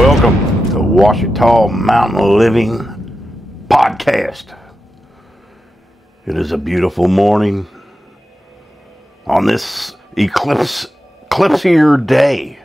Welcome to Ouachita Mountain Living Podcast. It is a beautiful morning on this eclipse eclipsier day.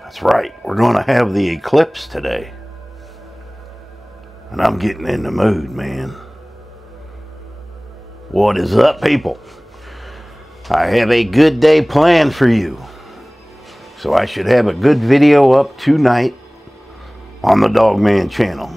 That's right, we're going to have the eclipse today. And I'm getting in the mood, man. What is up, people? I have a good day planned for you. So I should have a good video up tonight on the Dogman channel.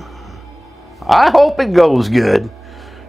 I hope it goes good.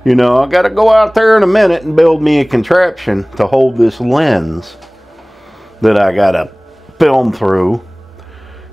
You know, I got to go out there in a minute and build me a contraption to hold this lens that I got to film through.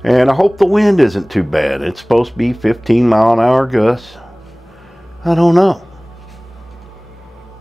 And I hope the wind isn't too bad. It's supposed to be 15 mile an hour gusts. I don't know.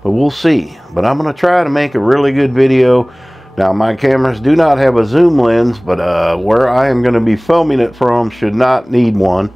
But we'll see. But I'm going to try to make a really good video now my cameras do not have a zoom lens, but uh, where I am going to be filming it from should not need one.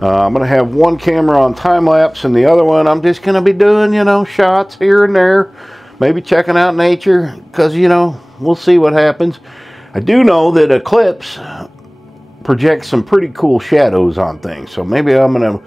Uh, I'm going to have one camera on time lapse and the other one I'm just going to be doing, you know, shots here and there. Maybe checking out nature because, you know, we'll see what happens. I do know that Eclipse projects some pretty cool shadows on things. So maybe I'm going to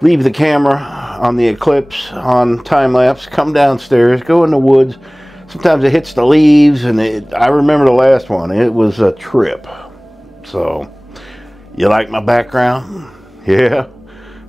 leave the camera on the Eclipse on time lapse, come downstairs, go in the woods, sometimes it hits the leaves and it, I remember the last one. It was a trip. So you like my background? Yeah.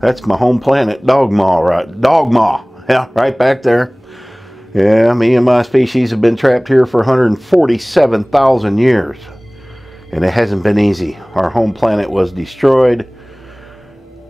That's my home planet Dogma right. Dogma. Yeah right back there. Yeah me and my species have been trapped here for 147,000 years and it hasn't been easy. Our home planet was destroyed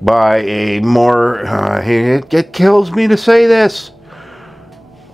by a more uh, it, it kills me to say this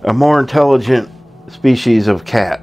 a more intelligent species of cat.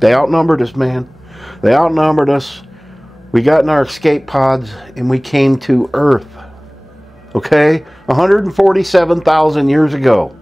They outnumbered us, man. They outnumbered us. We got in our escape pods and we came to Earth. Okay? 147,000 years ago.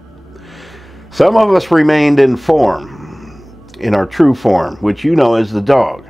Some of us remained in form, in our true form, which you know is the dog.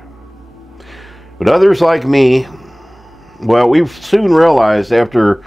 But others like me, well, we soon realized after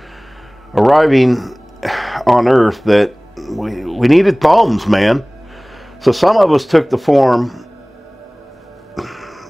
arriving on Earth that we, we needed thumbs, man. So some of us took the form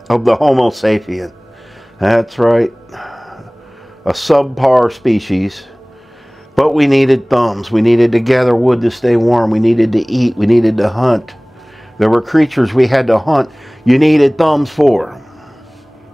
of the Homo sapien. That's right. A subpar species. But we needed thumbs. We needed to gather wood to stay warm. We needed to eat. We needed to hunt. There were creatures we had to hunt. You needed thumbs for.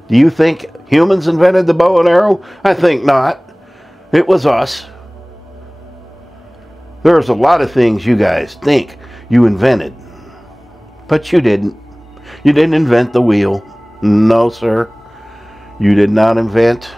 Do you think humans invented the bow and arrow? I think not. It was us. There's a lot of things you guys think you invented. But you didn't. You didn't invent the wheel. No, sir. You did not invent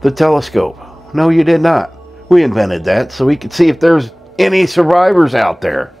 the telescope. No, you did not. We invented that so we could see if there's any survivors out there.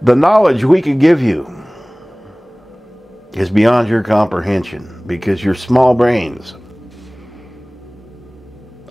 The knowledge we could give you is beyond your comprehension because your small brains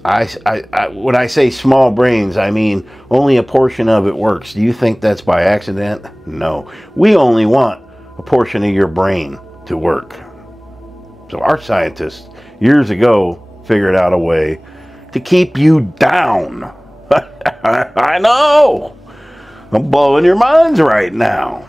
I, I, when I say small brains, I mean only a portion of it works. Do you think that's by accident? No. We only want a portion of your brain to work. So our scientists years ago figured out a way to keep you down. I know. I'm blowing your minds right now.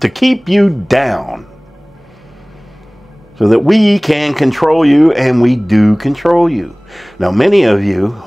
To keep you down so that we can control you and we do control you. Now, many of you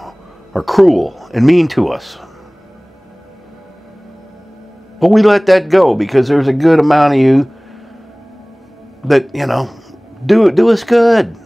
are cruel and mean to us. But we let that go because there's a good amount of you that, you know, do do us good.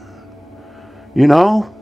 You know?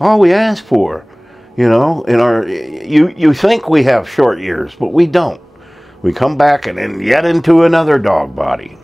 All we ask for, you know, in our you you think we have short years, but we don't. We come back and then yet into another dog body.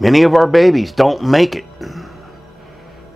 Many of our babies don't make it.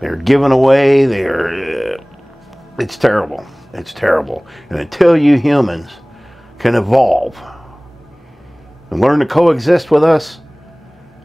They're given away. They're. Uh, it's terrible. It's terrible. And until you humans can evolve and learn to coexist with us,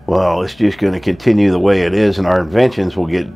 well, it's just going to continue the way it is, and our inventions will get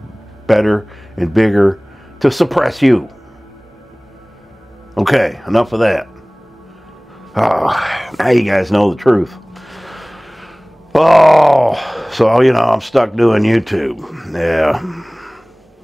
better and bigger to suppress you. Okay, enough of that. Oh, now you guys know the truth. Oh, so, you know, I'm stuck doing YouTube. Yeah.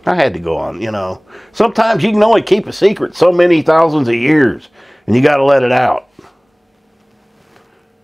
I had to go on, you know. Sometimes you can only keep a secret so many thousands of years, and you got to let it out.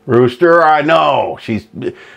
Rooster, I know. She's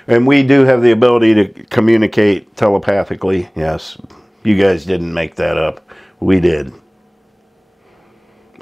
and we do have the ability to communicate telepathically. Yes. You guys didn't make that up. We did.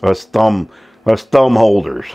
Us thumb us thumb holders.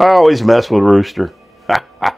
I always mess with Rooster.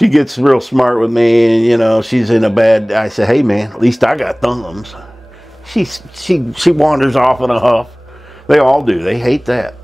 she gets real smart with me and you know, she's in a bad I say, Hey man, at least I got thumbs. She she she wanders off in a huff. They all do. They hate that.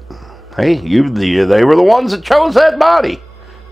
Hey, you the they were the ones that chose that body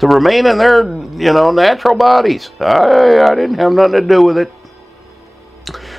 to remain in their you know natural bodies. I I didn't have nothing to do with it.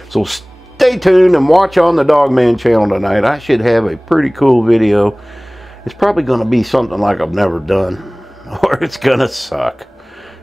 So stay tuned and watch on the Dogman channel tonight. I should have a pretty cool video. It's probably going to be something like I've never done, or it's going to suck.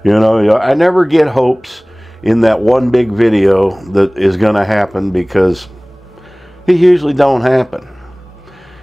You know, I never get hopes in that one big video that is going to happen because it usually don't happen.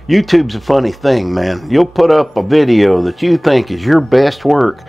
YouTube's a funny thing, man. You'll put up a video that you think is your best work.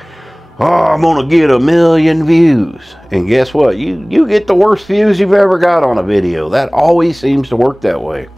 Oh, I'm going to get a million views. And guess what? You, you get the worst views you've ever got on a video. That always seems to work that way.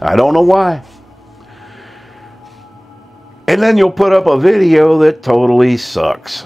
I don't know why. And then you'll put up a video that totally sucks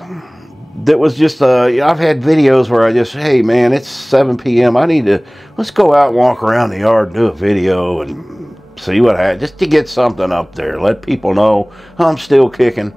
that was just uh I've had videos where I just hey man it's 7 p.m. I need to let's go out and walk around the yard and do a video and see what I had just to get something up there let people know I'm still kicking.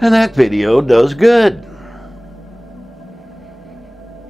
And that video does good.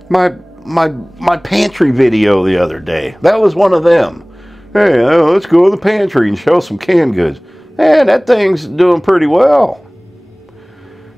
My my my pantry video the other day that was one of them. Hey let's go to the pantry and show some canned goods. And that thing's doing pretty well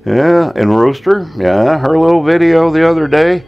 yeah, and Rooster, yeah, her little video the other day,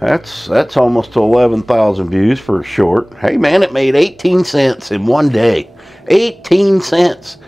that's that's almost to 11,000 views for a short. Hey man, it made 18 cents in one day. 18 cents.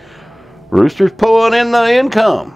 Rooster's pulling in the income.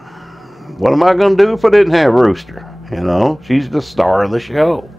What am I going to do if I didn't have Rooster? You know, she's the star of the show.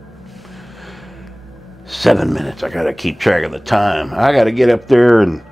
Seven minutes. I got to keep track of the time. I got to get up there and,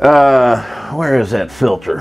uh, where is that filter?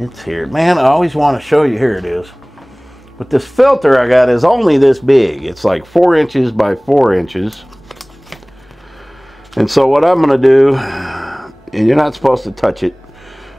It's here. Man, I always want to show you. Here it is. But this filter I got is only this big. It's like four inches by four inches. And so what I'm going to do, and you're not supposed to touch it,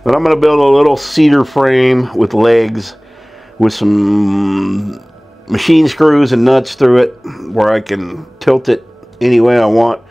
but I'm going to build a little cedar frame with legs with some machine screws and nuts through it where I can tilt it any way I want.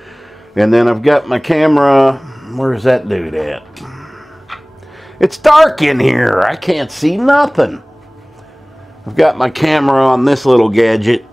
And then I've got my camera, where's that dude at? It's dark in here. I can't see nothing. I've got my camera on this little gadget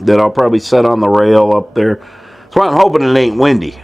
that I'll probably set on the rail up there. So I'm hoping it ain't windy.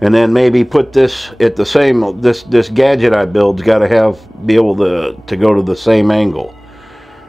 And then maybe put this at the same, this, this gadget I build's got to have, be able to, to go to the same angle.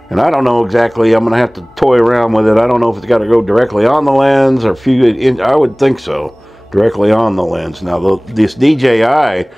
And I don't know exactly, I'm going to have to toy around with it. I don't know if it's got to go directly on the lens or few, in, I would think so, directly on the lens. Now, the, this DJI,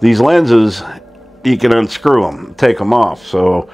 these lenses, you can unscrew them, take them off. So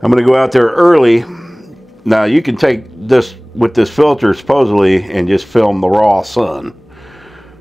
I'm going to go out there early. Now you can take this with this filter supposedly and just film the raw sun.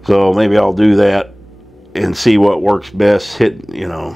So maybe I'll do that and see what works best. Hit, you know,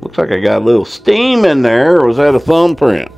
looks like I got a little steam in there. Or was that a thumbprint?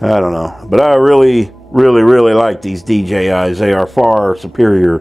I don't know. But I really, really, really like these DJIs. They are far superior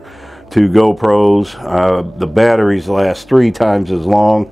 to GoPros. Uh, the batteries last three times as long.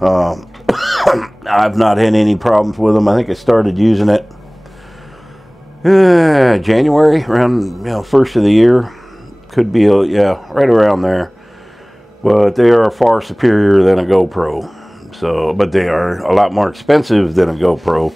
Um, I've not had any problems with them. I think I started using it uh, January, around you know first of the year. Could be a, yeah, right around there. But they are far superior than a GoPro. So, but they are a lot more expensive than a GoPro.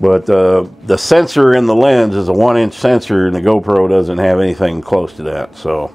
But uh, the sensor in the lens is a one-inch sensor, and the GoPro doesn't have anything close to that. So,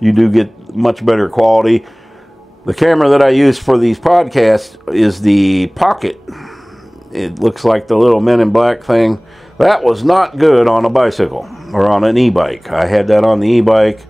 you do get much better quality. The camera that I use for these podcasts is the Pocket. It looks like the little Men in Black thing. That was not good on a bicycle or on an e-bike. I had that on the e-bike.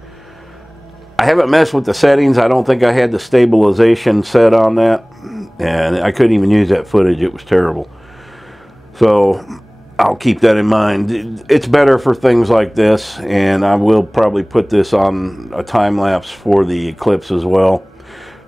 I haven't messed with the settings. I don't think I had the stabilization set on that. And I couldn't even use that footage. It was terrible. So I'll keep that in mind. It's better for things like this. And I will probably put this on a time lapse for the Eclipse as well.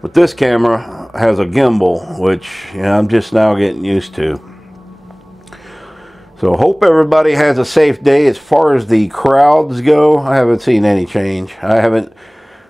But this camera has a gimbal, which you know, I'm just now getting used to. So hope everybody has a safe day. As far as the crowds go, I haven't seen any change. I haven't,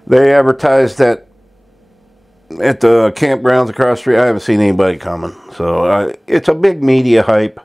they advertised that at the campgrounds across the street. I haven't seen anybody coming. So uh, it's a big media hype.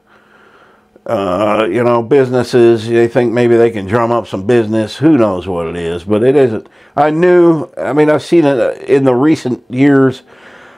Uh, you know, businesses, they think maybe they can drum up some business. Who knows what it is, but it isn't. I knew, I mean, I've seen it in the recent years.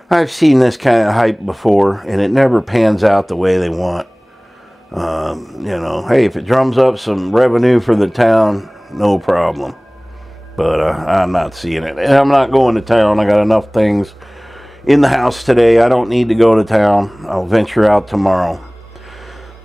I've seen this kind of hype before, and it never pans out the way they want. Um, you know, hey, if it drums up some revenue for the town, no problem. But uh, I'm not seeing it. And I'm not going to town. I got enough things in the house today. I don't need to go to town. I'll venture out tomorrow.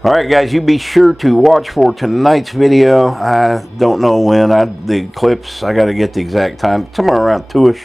All right, guys, you be sure to watch for tonight's video. I don't know when. I The clips, I got to get the exact time. Tomorrow around 2ish.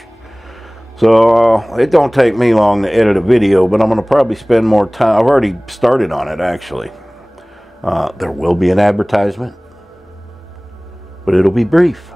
So uh, it don't take me long to edit a video, but I'm going to probably spend more time. I've already started on it, actually. Uh, there will be an advertisement, but it'll be brief.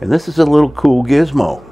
And this is a little cool gizmo.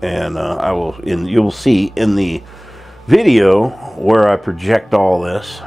And uh, I will, in, you'll see in the video where I project all this.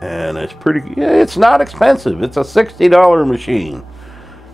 And it's pretty, it's not expensive. It's a $60 machine.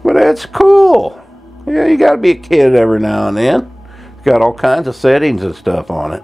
But it's cool. Yeah, you got to be a kid every now and then. It's got all kinds of settings and stuff on it.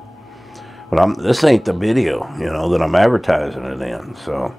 But I'm, this ain't the video, you know, that I'm advertising it in. So,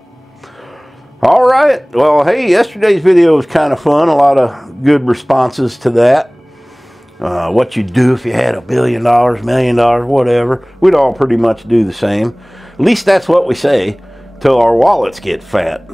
all right. Well, hey, yesterday's video was kind of fun. A lot of good responses to that. Uh, what you'd do if you had a billion dollars, million dollars, whatever. We'd all pretty much do the same. At least that's what we say till our wallets get fat.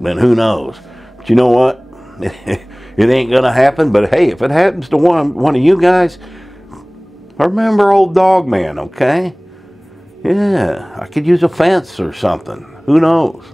Then who knows? But you know what? it ain't gonna happen. But hey, if it happens to one one of you guys, remember old dog man, okay? Yeah, I could use a fence or something. Who knows?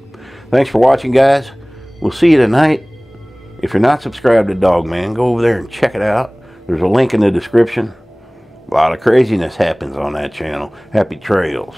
Thanks for watching, guys. We'll see you tonight. If you're not subscribed to Dogman, go over there and check it out. There's a link in the description. A lot of craziness happens on that channel. Happy trails.